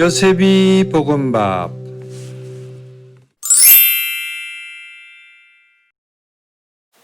요셉이 볶음밥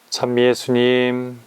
참 예수님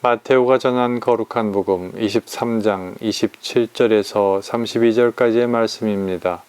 마테오가 전한 거룩한 복음 23장 27절에서 32절까지의 말씀입니다.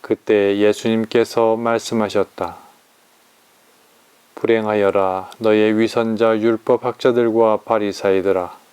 그때 예수님께서 말씀하셨다. 불행하여라 너의 위선자 율법학자들과 바리사이들아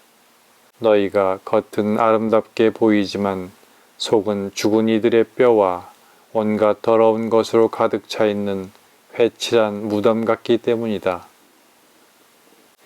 너희가 겉은 아름답게 보이지만 속은 죽은 이들의 뼈와 온갖 더러운 것으로 가득 차 있는 회칠한 무덤 같기 때문이다.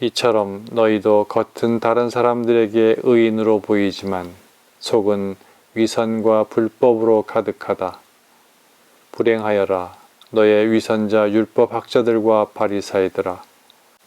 이처럼 너희도 겉은 다른 사람들에게 의인으로 보이지만 속은 위선과 불법으로 가득하다. 불행하여라 너의 위선자 율법 학자들과 바리사이들아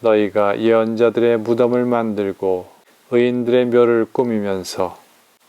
너희가 예언자들의 무덤을 만들고 의인들의 묘를 꾸미면서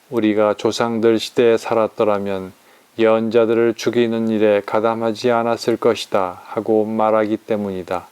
우리가 조상들 시대에 살았더라면 예언자들을 죽이는 일에 가담하지 않았을 것이다 하고 말하기 때문이다.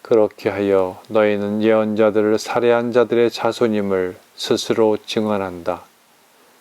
그렇게 하여 너희는 예언자들을 살해한 자들의 자손임을 스스로 증언한다.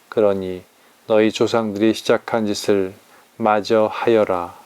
그러니 너희 조상들이 시작한 짓을 마저 하여라.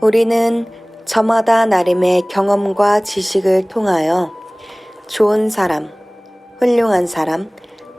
우리는 저마다 나름의 경험과 지식을 통하여 좋은 사람, 훌륭한 사람,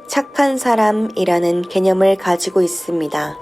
착한 사람이라는 개념을 가지고 있습니다.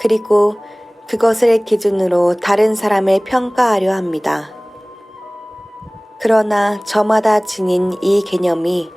그리고 그것을 기준으로 다른 사람을 평가하려 합니다. 그러나 저마다 지닌 이 개념이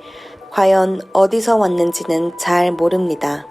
과연 어디서 왔는지는 잘 모릅니다.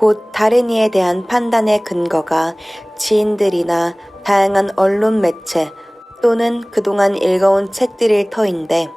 곧 다른 이에 대한 판단의 근거가 지인들이나 다양한 언론 매체 또는 그동안 읽어온 책들일 터인데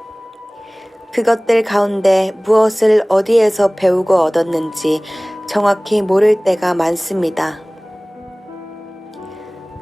그것들 가운데 무엇을 어디에서 배우고 얻었는지 정확히 모를 때가 많습니다.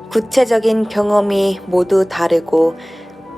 구체적인 경험이 모두 다르고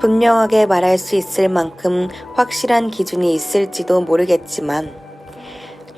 분명하게 말할 수 있을 만큼 확실한 기준이 있을지도 모르겠지만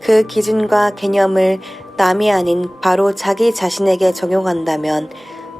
그 기준과 개념을 남이 아닌 바로 자기 자신에게 적용한다면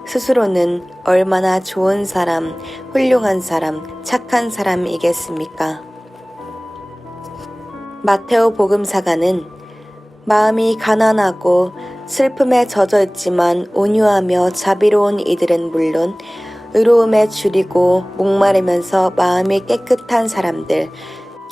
스스로는 얼마나 좋은 사람, 훌륭한 사람, 착한 사람이겠습니까? 마테오 복음사가는 마음이 가난하고 슬픔에 젖어 있지만 온유하며 자비로운 이들은 물론 의로움에 줄이고 목마르면서 마음이 깨끗한 사람들,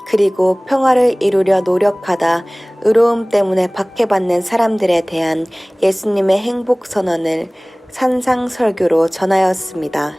그리고 평화를 이루려 노력하다 의로움 때문에 박해받는 사람들에 대한 예수님의 행복 선언을 산상설교로 전하였습니다.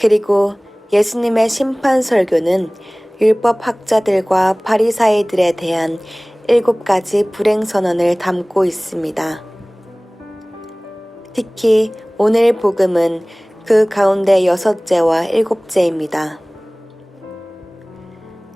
그리고 예수님의 심판 설교는 율법 학자들과 바리사이들에 대한 일곱 가지 불행 선언을 담고 있습니다. 특히 오늘 복음은 그 가운데 여섯째와 일곱째입니다.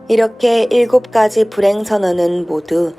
이렇게 일곱 가지 불행 선언은 모두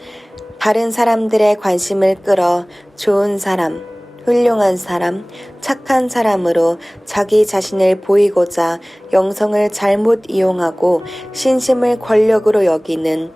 다른 사람들의 관심을 끌어 좋은 사람, 훌륭한 사람, 착한 사람으로 자기 자신을 보이고자 영성을 잘못 이용하고 신심을 권력으로 여기는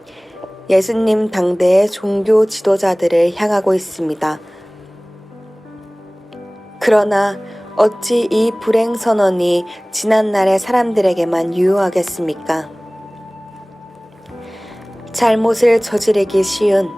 예수님 당대의 종교 지도자들을 향하고 있습니다. 그러나 어찌 이 불행 선언이 지난날의 사람들에게만 유효하겠습니까? 잘못을 저지르기 쉬운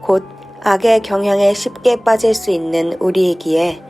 곧 악의 경향에 쉽게 빠질 수 있는 우리이기에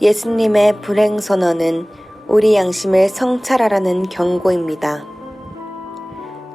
예수님의 불행 선언은 우리 양심을 성찰하라는 경고입니다.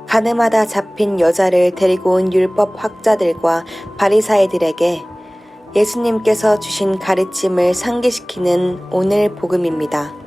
가늠하다 잡힌 여자를 데리고 온 율법 학자들과 바리사이들에게 예수님께서 주신 가르침을 상기시키는 오늘 복음입니다.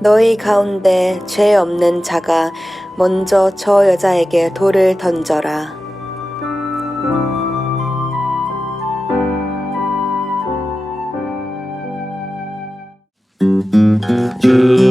너희 가운데 죄 없는 자가 먼저 저 여자에게 돌을 던져라. 주